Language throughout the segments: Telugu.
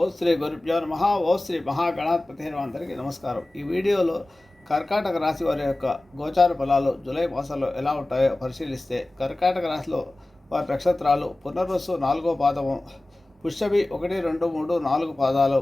ఓ శ్రీ గురుభ్యో నమ. ఓ శ్రీ మహాగణాధిపతి అందరికీ నమస్కారం. ఈ వీడియోలో కర్కాటక రాశి వారి యొక్క గోచార ఫలాలు జూలై మాసంలో ఎలా ఉంటాయో పరిశీలిస్తే కర్కాటక రాశిలో వారి నక్షత్రాలు పునర్వసు నాలుగో పాదము పుష్యమి ఒకటి రెండు మూడు నాలుగు పాదాలు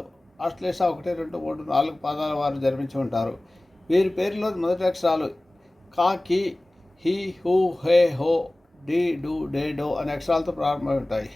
ఆశ్లేష ఒకటి రెండు మూడు నాలుగు పాదాల వారు జన్మించి ఉంటారు. వీరి పేరులో మొదటి అక్షరాలు కా కి హీ హూ హే హో డి డు డే డో అనే అక్షరాలతో ప్రారంభమై ఉంటాయి.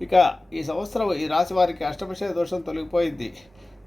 ఇక ఈ సంవత్సరం ఈ రాశి వారికి అష్టమశయ దోషం తొలగిపోయింది.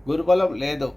గురుబలం లేదు.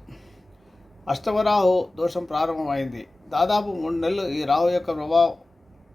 అష్టమరాహు దోషం ప్రారంభమైంది. దాదాపు మూడు నెలలు ఈ రాహు యొక్క ప్రభావం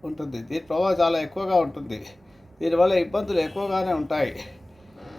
ఉంటుంది. దీని ప్రభావం చాలా ఎక్కువగా ఉంటుంది. దీనివల్ల ఇబ్బందులు ఎక్కువగానే ఉంటాయి.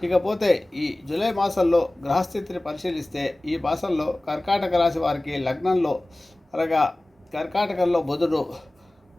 ఇకపోతే ఈ జూలై మాసంలో గ్రహస్థితిని పరిశీలిస్తే ఈ మాసంలో కర్కాటక రాశి వారికి లగ్నంలో అనగా కర్కాటకంలో బుధుడు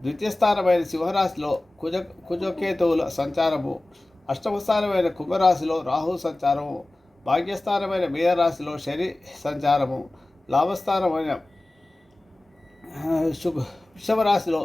ద్వితీయ స్థానమైన సింహరాశిలో కుజ కుజకేతువుల సంచారము అష్టమస్థానమైన కుంభరాశిలో రాహు సంచారము భాగ్యస్థానమైన మీనరాశిలో శని సంచారము లాభస్థానమైన ఆ, శుభ రాశిలో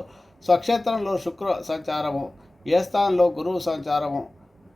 స్వక్షేత్రంలో శుక్ర సంచారము ఏ స్థానంలో గురువు సంచారము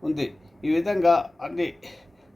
ఉంది. ఈ విధంగా అన్ని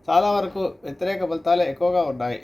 చాలా వరకు వ్యతిరేక ఫలితాలే ఎక్కువగా ఉన్నాయి.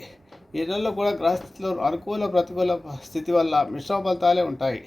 ఈ నెలలో కూడా గ్రహస్థితిలో అనుకూల ప్రతికూల స్థితి వల్ల మిశ్రమ ఫలితాలే ఉంటాయి.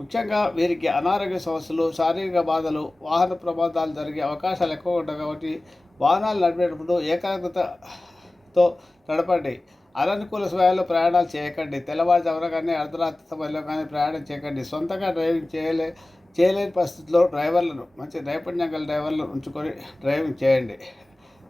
ముఖ్యంగా వీరికి అనారోగ్య సమస్యలు శారీరక బాధలు వాహన ప్రమాదాలు జరిగే అవకాశాలు ఎక్కువ ఉంటాయి కాబట్టి వాహనాలు నడిపేటప్పుడు ఏకాగ్రతతో నడపండి. అననుకూల సమయాల్లో ప్రయాణాలు చేయకండి. తెల్లవారుజామున కానీ అర్ధరాత్రి సమయంలో కానీ ప్రయాణం చేయకండి. సొంతంగా డ్రైవింగ్ చేయలే చేయలేని పరిస్థితుల్లో డ్రైవర్లను మంచి నైపుణ్యం గల డ్రైవర్లను ఉంచుకొని డ్రైవింగ్ చేయండి.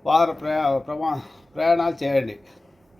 వాహన ప్రయా ప్రమా ప్రయాణాలు చేయండి.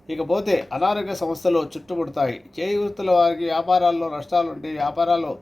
ఇకపోతే అనారోగ్య సమస్యలు చుట్టుముడతాయి. చేయి వృత్తుల వారికి వ్యాపారాల్లో నష్టాలు ఉంటే వ్యాపారాలు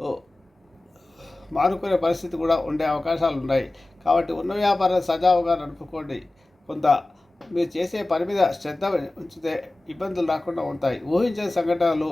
మారుకునే మానుకునే పరిస్థితి కూడా ఉండే అవకాశాలు ఉన్నాయి కాబట్టి ఉన్న వ్యాపారం సజావుగా నడుపుకోండి. కొంత మీరు చేసే పని మీద శ్రద్ధ ఉంచితే ఇబ్బందులు రాకుండా ఉంటాయి. ఊహించని సంఘటనలు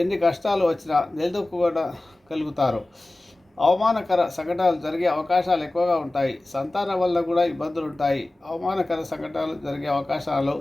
ఎన్ని కష్టాలు వచ్చినా నిలదొక్కుకుండా కలుగుతారు. అవమానకర సంఘటనలు జరిగే అవకాశాలు ఎక్కువగా ఉంటాయి. సంతానం వల్ల కూడా ఇబ్బందులు ఉంటాయి అవమానకర సంఘటనలు జరిగే అవకాశాలు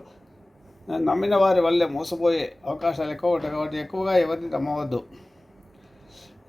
నమ్మిన వారి వల్లే మోసపోయే అవకాశాలు ఎక్కువ ఉంటాయి కాబట్టి ఎక్కువగా ఎవరిని నమ్మవద్దు.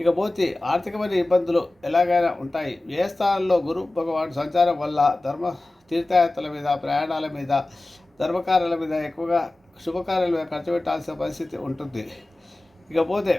ఇకపోతే ఆర్థికమైన ఇబ్బందులు ఎలాగైనా ఉంటాయి. ఏ స్థానంలో గురు భగవాన్ సంచారం వల్ల ధర్మ తీర్థయాత్రల మీద ప్రయాణాల మీద ధర్మకార్యాల మీద ఎక్కువగా శుభకార్యాల మీద ఖర్చు పెట్టాల్సిన పరిస్థితి ఉంటుంది. ఇకపోతే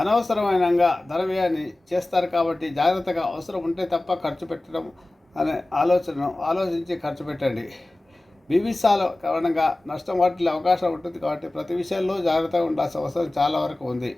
అనవసరమైనగా ధన వ్యయాన్ని చేస్తారు కాబట్టి జాగ్రత్తగా అవసరం ఉంటే తప్ప ఖర్చు పెట్టడం అనే ఆలోచనను ఆలోచించి ఖర్చు పెట్టండి. వివిసాల కారణంగా నష్టం వాటిల్లే అవకాశం ఉంటుంది కాబట్టి ప్రతి విషయంలో జాగ్రత్తగా ఉండాల్సిన అవసరం చాలా వరకు ఉంది.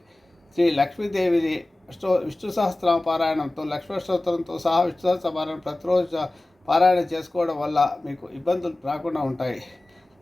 శ్రీ లక్ష్మీదేవిని విష్ణు విష్ణు సహస్ర పారాయణంతో లక్ష్మీ స్తోత్రంతో సహా విష్ణు సహస్ర పారాయణం ప్రతిరోజు పారాయణ చేసుకోవడం వల్ల మీకు ఇబ్బందులు రాకుండా ఉంటాయి.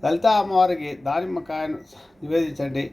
లలిత అమ్మవారికి దానిమ్మకాయను నివేదించండి.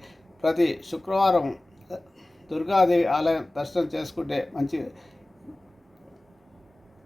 ప్రతి శుక్రవారం దుర్గాదేవి ఆలయం దర్శనం చేసుకుంటే మంచి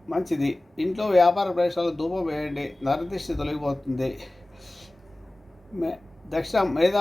మంచిది. ఇంట్లో వ్యాపార ప్రదేశాలు ధూపం వేయండి. నరదిష్టి తొలగిపోతుంది. మే- దక్షిణ మేధ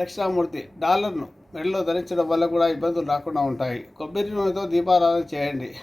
దక్షిణామూర్తి డాలర్ను మెడలో ధరించడం వల్ల కూడా ఇబ్బందులు రాకుండా ఉంటాయి. కొబ్బరి నూనెతో దీపారాధన చేయండి.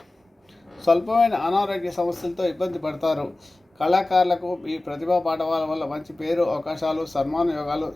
స్వల్పమైన అనారోగ్య సమస్యలతో ఇబ్బంది పడతారు. కళాకారులకు ఈ ప్రతిభా పాఠవాల వల్ల మంచి పేరు అవకాశాలు సన్మాన యోగాలు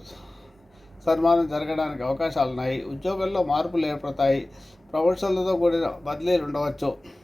సన్మానం జరగడానికి అవకాశాలు ఉన్నాయి ఉద్యోగంలో మార్పులు ఏర్పడతాయి. ప్రమోషన్లతో కూడిన బదిలీలు ఉండవచ్చు.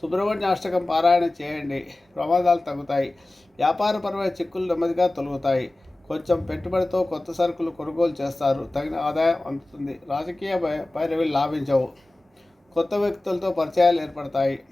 సుబ్రహ్మణ్య అష్టకం పారాయణ చేయండి. ప్రమాదాలు తగ్గుతాయి. వ్యాపారపరమైన చిక్కులు నెమ్మదిగా తొలగుతాయి. కొంచెం పెట్టుబడితో కొత్త సరుకులు కొనుగోలు చేస్తారు. తగిన ఆదాయం అందుతుంది. రాజకీయ పై- లాభించవు. కొత్త వ్యక్తులతో పరిచయాలు ఏర్పడతాయి.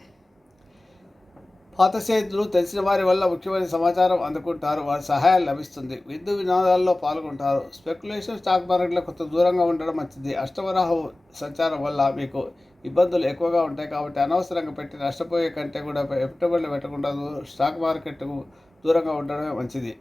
పాత స్నేహితులు తెలిసిన వారి వల్ల ముఖ్యమైన సమాచారం అందుకుంటారు. వారి సహాయం లభిస్తుంది. విందు వినోదాల్లో పాల్గొంటారు. స్పెక్యులేషన్ స్టాక్ మార్కెట్లో కొంత దూరంగా ఉండడం మంచిది. అష్టమరాహు సంచారం వల్ల మీకు ఇబ్బందులు ఎక్కువగా ఉంటాయి కాబట్టి అనవసరంగా పెట్టి నష్టపోయే కంటే కూడా పెట్టుబడులు పెట్టకుండా స్టాక్ మార్కెట్కు దూరంగా ఉండడమే మంచిది.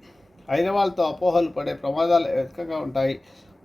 అయిన వాళ్ళతో అపోహలు పడే ప్రమాదాలు ఎక్కువగా ఉంటాయి.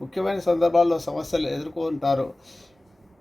ముఖ్యమైన సందర్భాల్లో సమస్యలు ఎదుర్కొంటారు.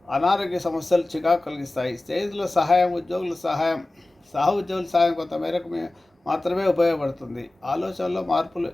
అనారోగ్య సమస్యలు చికాకు కలిగిస్తాయి. స్నేహితుల సహాయం ఉద్యోగుల సహాయం సహ ఉద్యోగుల సహాయం కొంత మేరకు మాత్రమే ఉపయోగపడుతుంది. ఆలోచనలో మార్పులు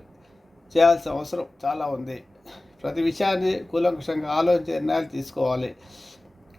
చేయాల్సిన అవసరం చాలా ఉంది. ప్రతి విషయాన్ని కూలంకుషంగా ఆలోచించి నిర్ణయాలు తీసుకోవాలి.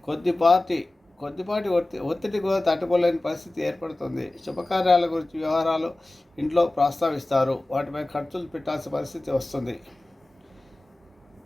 కొద్దిపాటి కొద్దిపాటి ఒత్తి ఒత్తిడి కూడా తట్టుకోలేని పరిస్థితి ఏర్పడుతుంది. శుభకార్యాల గురించి వ్యవహారాలు ఇంట్లో ప్రస్తావిస్తారు. వాటిపై ఖర్చులు పెట్టాల్సిన పరిస్థితి వస్తుంది.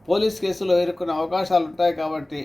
పోలీస్ కేసులో ఎదుర్కొనే అవకాశాలు ఉంటాయి కాబట్టి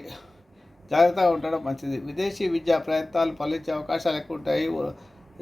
జాగ్రత్తగా ఉండడం మంచిది. విదేశీ విద్యా ప్రయత్నాలు ఫలించే అవకాశాలు ఎక్కువ ఉంటాయి.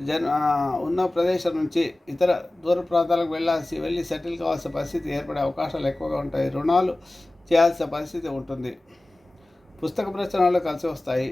జన ఉన్న ప్రదేశం నుంచి ఇతర దూర ప్రాంతాలకు వెళ్ళాల్సి వెళ్ళి సెటిల్ కావాల్సిన పరిస్థితి ఏర్పడే అవకాశాలు ఎక్కువగా ఉంటాయి. రుణాలు చేయాల్సిన పరిస్థితి ఉంటుంది. పుస్తక ప్రచురణలు కలిసి వస్తాయి.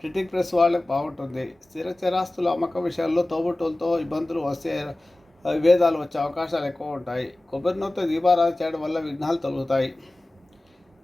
ప్రింటింగ్ ప్రెస్ వాళ్ళకి బాగుంటుంది. స్థిర చిరాస్తుల అమ్మకం విషయాల్లో తోబుట్టులతో ఇబ్బందులు వస్తే విభేదాలు వచ్చే అవకాశాలు ఎక్కువ ఉంటాయి. కొబ్బరి నూనెతో దీపారాధన చేయడం వల్ల విఘ్నాలు తొలుగుతాయి.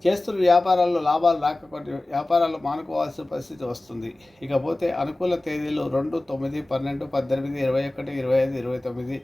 చేస్తున్న వ్యాపారాల్లో లాభాలు రాక కొన్ని వ్యాపారాలు మానుకోవాల్సిన పరిస్థితి వస్తుంది. ఇకపోతే అనుకూల తేదీలు రెండు తొమ్మిది పన్నెండు పద్దెనిమిది ఇరవై ఒకటి ఇరవై ఐదు ఇరవై తొమ్మిది.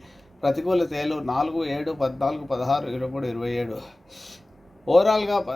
ప్రతికూల తేదీలు నాలుగు ఏడు పద్నాలుగు పదహారు ఇరవై మూడు ఇరవై ఏడు. ఓవరాల్గా ప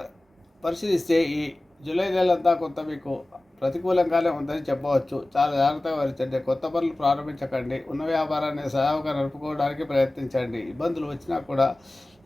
పరిశీలిస్తే ఈ జూలై నెలంతా కొంత మీకు ప్రతికూలంగానే ఉందని చెప్పవచ్చు. చాలా జాగ్రత్తగా వహించండి కొత్త పనులు ప్రారంభించకండి. ఉన్న వ్యాపారాన్ని సజావుగా నడుపుకోవడానికి ప్రయత్నించండి. ఇబ్బందులు వచ్చినా కూడా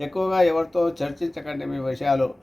ఎక్కువగా ఎవరితో చర్చించకండి మీ విషయాలు.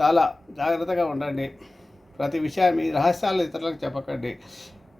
చాలా జాగ్రత్తగా ఉండండి. ప్రతి విషయం మీ రహస్యాలు ఇతరులకు చెప్పకండి.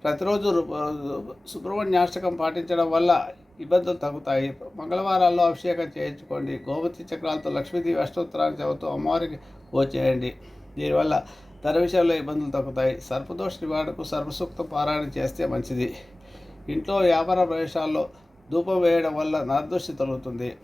ప్రతిరోజు రు- సుబ్రహ్మణ్యాష్టకం పాటించడం వల్ల ఇబ్బందులు తగ్గుతాయి. మంగళవారాల్లో అభిషేకం చేయించుకోండి. గోమతి చక్రాలతో లక్ష్మీదేవి అష్టోత్తరాన్ని చదువుతూ అమ్మవారికి చేయండి. దీనివల్ల ధర విషయంలో ఇబ్బందులు తగ్గుతాయి సర్పదోష నివారణకు సర్వసూక్త పారాయణ చేస్తే మంచిది. ఇంట్లో వ్యాపార ప్రవేశాల్లో ధూపం వేయడం వల్ల నరదృష్టి తొలుగుతుంది.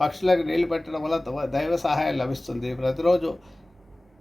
పక్షులకు నీళ్ళు పెట్టడం వల్ల దవ- దైవ సహాయం లభిస్తుంది. ప్రతిరోజు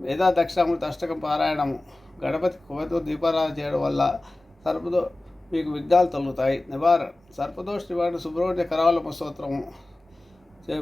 వేదా దక్షిణామూర్తి అష్టకం పారాయణము గణపతి కుమతో దీపారాధన చేయడం వల్ల సర్పదో మీకు విఘ్నాలు తొలుగుతాయి. నివారణ సర్పదోష నివారణ సుబ్రహ్మణ్య కరావలమ స్తోత్రము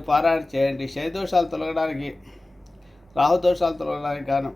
పారాయణ చేయండి. శైదోషాలు తొలగడానికి రాహుదోషాలు తొలగడానికి కారణం.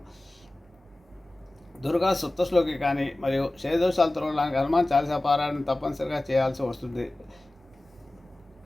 దుర్గా సుత్తశ్లోకి కానీ మరియు శైదోషాలు తొలగడానికి హనుమాన్ చాలీసా పారాయణం తప్పనిసరిగా చేయాల్సి వస్తుంది.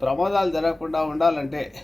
ప్రమాదాలు జరగకుండా ఉండాలంటే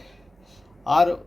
ఆరు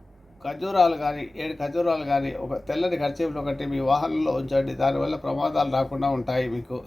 ఖర్జూరాలు కానీ ఏడు ఖర్జూరాలు కానీ ఒక తెల్లని ఖర్చీపులు ఒకటి మీ వాహనంలో ఉంచండి. దానివల్ల ప్రమాదాలు రాకుండా ఉంటాయి మీకు.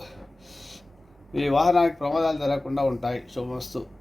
మీ వాహనానికి ప్రమాదాలు జరగకుండా ఉంటాయి. శుభమస్తు.